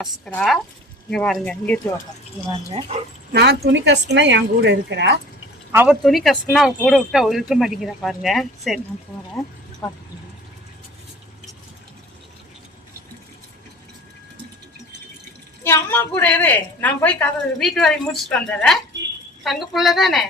கஸ்கரா இங்கே பாருங்க இங்கே வாங்க பாருங்க. நான் துணி கசக்குனா என் கூட இருக்கிறா. அவ துணி கசக்குனா அவன் கூட விட்டு அவள் இருக்க மாட்டேங்கிறா பாருங்க. சரி நான் போறேன். பார்த்துக்கோங்க. என் அம்மா கூட இரு. நான் போய் கதை வீட்டு வேலையை முடிச்சுட்டு வந்துடுறேன். தங்க புள்ள தானே?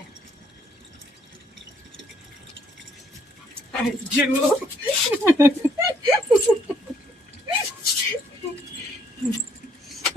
ஐயோ.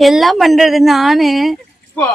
எல்லாம் பண்றது நானு. போ.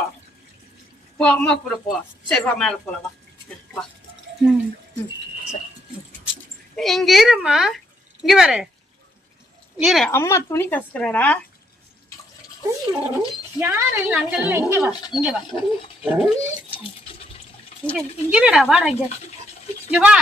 போ அம்மா கூட போ. சரி வா மேல போலாம் வா. வா. இங்க இருமா இங்க வர இரு அம்மா துணி கசுக்குறாடா. யாரு இல்ல அங்க இல்ல இங்க வா இங்க வா. இங்க இங்க இருடா வாடா இங்க. இங்க வா.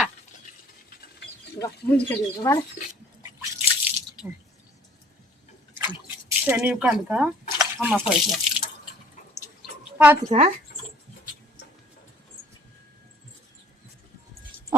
வா மூஞ்சி கழுவி வா சரி நீ உட்காந்துக்கா. அம்மா போயிட்டு பாத்துக்க.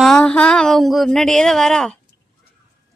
ஆஹா அவ உங்க முன்னாடியே தான் வரா.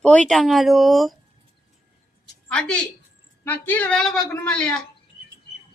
போயிட்டாங்க அதோ. அடி நான் கீழே வேலை பார்க்கணுமா இல்லையா?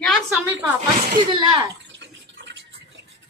யார் சமைப்பா? பசிக்குது இல்ல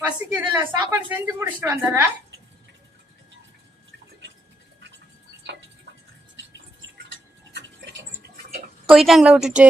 பசிக்குது இல்ல சாப்பாடு செஞ்சு முடிச்சுட்டு வந்துடுற போயிட்டாங்களா விட்டுட்டு?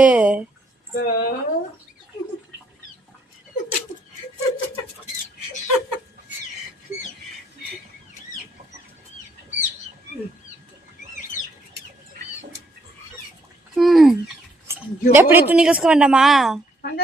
எப்படி துணி கசக்க வேண்டாமா? அங்க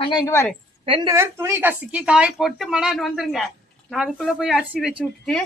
அங்க இங்க பாரு. ரெண்டு பேரும் துணி கசக்கி காய போட்டு மணாண்டு வந்துருங்க. நான் அதுக்குள்ள போய் அரிசி வச்சு விட்டுட்டு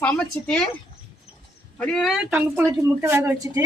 சமைச்சிட்டு அப்படியே தங்க பிள்ளைக்கு முட்டை வேக வச்சுட்டு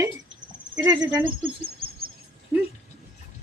இது இது தானே பிடிச்சி ம்?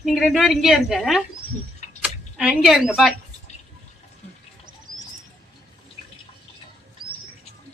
நீங்க ரெண்டு பேரும் இங்கே இருங்க. ஆ, இங்கே இருங்க பாய்.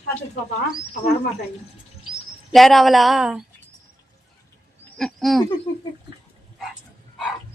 பார்த்துட்டு பாப்பா. அவ வரமாட்டாங்க. அவளா.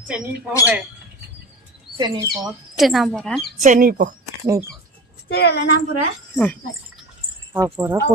சரி நீ சரி நீ போ. சரி நான் போறேன். சரி நீ போ. நீ போ. சரி நான் போறா போ.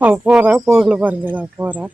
அவ போறா போகல பாருங்க அவ போறா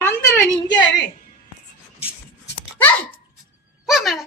வந்துடுவேன் நீ இங்கே இரு. போ மேல.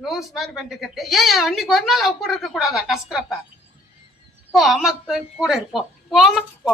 லூஸ் மாதிரி பண்ணிட்டு கட்டு ஏன் அன்னைக்கு ஒரு நாள் அவ கூட இருக்க கூடாதா? கஷ்டப்ப. போ அம்மா கூட- இருப்போம் போ. போமா போ.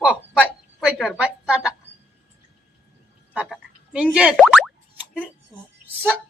போ பாய் போயிட்டு வர பாய் டாட்டா. டாட்டா. நீங்க இரு. ச-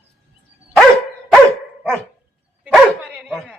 பின்னாடி பாரு, நீங்க.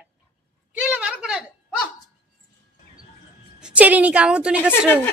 கீழே வரக்கூடாது போ சரி இன்னைக்கு அவங்க துணி கஷ்டம்.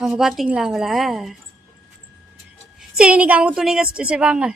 அவங்க பாத்தீங்களா அவளை? சரி இன்னைக்கு அவங்க துணி கஷ்டம். சரி வாங்க.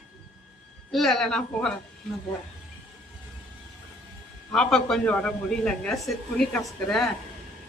இல்ல இல்ல நான் போறேன். நான் பாப்பா கொஞ்சம் உடம்பு முடியலங்க. சரி துணி கசக்குறேன்.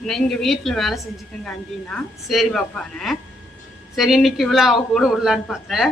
நீங்க வீட்டுல வேலை செஞ்சுக்கோங்க அண்டினா சரி பாப்பானே. சரி இன்னைக்கு இவ்வளோ அவ கூட விடலான்னு பார்த்தேன்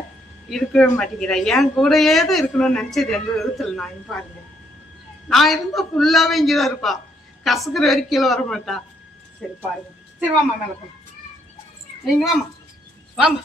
இருக்கவே மாட்டேங்கிறேன் என் கூடயே தான் இருக்கணும்னு நினைச்சது எந்த விதத்தில் நான் பாருங்க. நான் இருந்தால் ஃபுல்லாகவே இங்கே தான் இருப்பாள் கசக்கிற வரைக்கும் கீழே வர மாட்டான் சரி பாருங்க. சரி வாமா மேலே போங்க. வாமா வாமா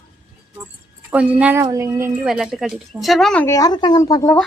கொஞ்ச நேரம் அவளை இங்கே எங்கேயும் விளையாட்டு கட்டிட்டு போகும் சரி வாமா அங்கே யார் இருக்காங்கன்னு பார்க்கலவா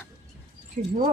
ஐயோ.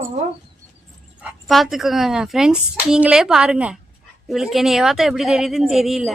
பார்த்துக்கோங்க ஃப்ரெண்ட்ஸ் நீங்களே பாருங்க. இவளுக்கு என்னை பார்த்தா எப்படி தெரியுதுன்னு தெரியல.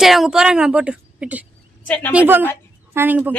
சரி அவங்க போறாங்க நான் போட்டு விட்டு நீங்க போங்க. நான் நீங்க போங்க.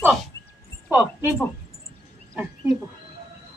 போ போ நீ போ. நீ போ.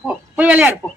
போ போய் விளையாடு போ.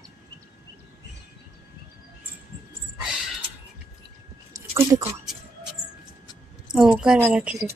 ஓ உட்கார் விளையாட்டு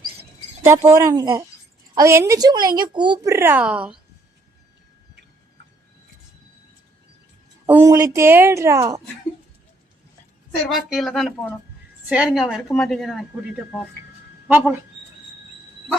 இதா போறாங்க அவ எந்திரிச்சு உங்களை எங்கேயோ கூப்பிடுறா. உங்களை தேடுறா. சரி வா கீழே தானே போகணும். சரிங்க அவன் இருக்க மாட்டேங்கிற நான் கூட்டிகிட்டே போகிறேன் வா போலாம் வா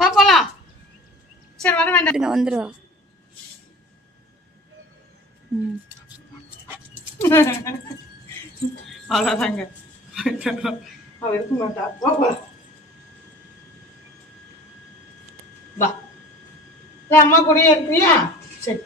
வா போலாம் சரி வர வேண்டாம். வந்துருவா. அவ்வளோதாங்க அவ இருக்க மாட்டா. வா அம்மா கூடயே இருக்கிறியா சரி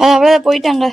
அது அவ்வளோதான் போயிட்டாங்க.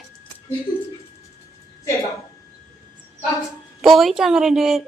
போயிட்டாங்க ரெண்டு பேர்.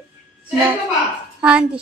ஆண்டி.